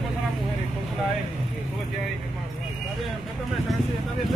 de las mujeres, a las Tú me tienes ahí, mi hermano. Está bien, métame, está bien, está bien,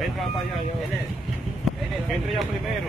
Entra para allá, ya. Entra ya primero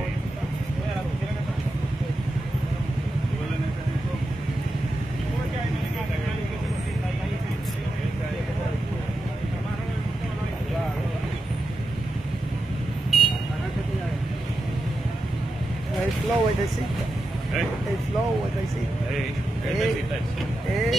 flow es decir. Sí, ¿qué necesitas? Eh,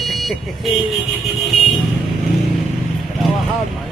trabajar, man.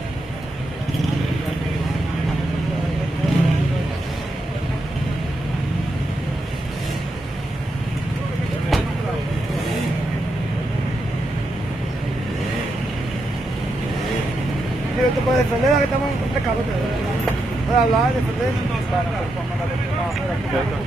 Pero tú puedes defender a que estamos en pecado. Puedes hablar, defender.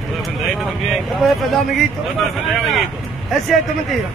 Tú defenderte también. Tú puedes defender, amiguito. No te defendés, amiguito. ¿Es cierto o mentira?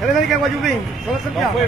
¿Es verdad que en Guayubín? ¿Solo Santiago? Sí.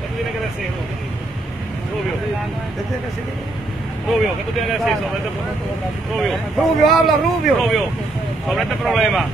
¿Qué tú tienes que decir, Rubio? ¿Qué tiene que decir? Rubio, ¿qué tú tienes que decir sobre este problema? Rubio, Rubio, habla, Rubio. Rubio, sobre este problema.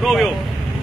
Rubio,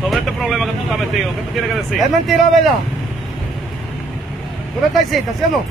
sobre este problema que tú estás metido, ¿qué tú tienes que decir? ¿Es mentira, verdad? ¿Tú no estás cita, sí o no?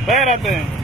Espérate.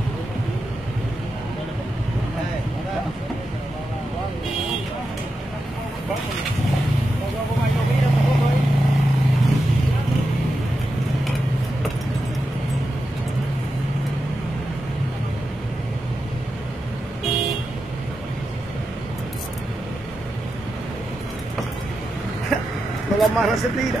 Con la marra se tira.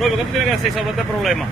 Rubio, ¿qué tú tienes que decir sobre este problema?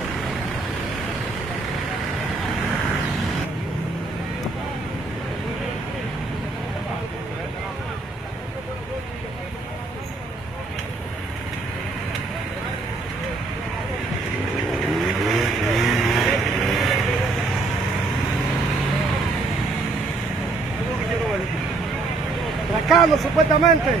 Supuestamente.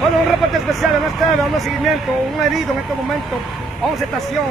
Bueno, un reporte especial en este dando seguimiento, un herido en este momento, 11 estación.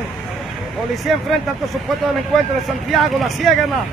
Policía enfrenta a estos supuestos delincuentes de Santiago, La Ciégana,